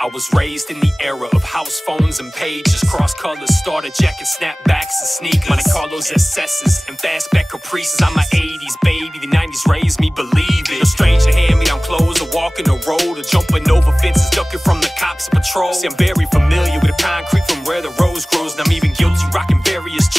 I was raised in the era of house phones and pages, cross colors, starter jackets, snapbacks, and sneakers. Monte Carlos SS's and fastback caprices. I'm a 80s baby, the 90s raised me, believe it. A stranger hand me down clothes, or walking the road, or jumping over fences, ducking from the cops patrol. See, I'm very familiar with the concrete from where the rose grows, and I'm even guilty rocking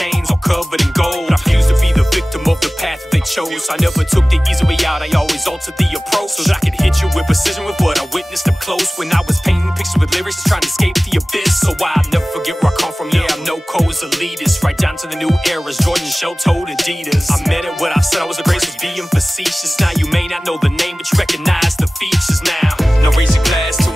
chains all covered in gold. I refuse to be the victim of the path they chose. I never took the easy way out, I always altered the approach so that I could hit you with precision with what I witnessed up close when I was painting pictures with lyrics, trying to escape the abyss. So I'll never forget where I come from. Yeah, I'm no co's elitist, right down to the new eras. Jordan show told Adidas. I meant it what I said I was a grace was being facetious. Now you may not know the name, but you recognize the features now. Now raise your glass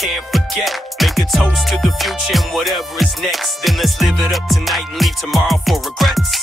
can't forget. Make a toast to the future and whatever is next. Then let's live it up tonight and leave tomorrow for regrets.